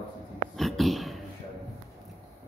us it is uh,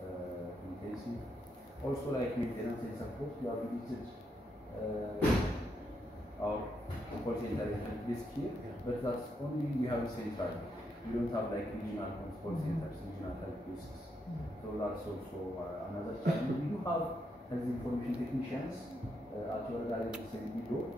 uh, intensive. Also, like maintenance and support, we have visited uh, our call center in this here, but that's only we have a central. We don't have like regional call centers, regional help desks. So that's also uh, another challenge. We do have health information technicians uh, at your guys' Bido,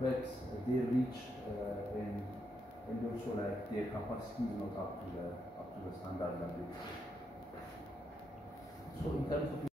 but they reach uh, and and also like their capacity is not up to the up to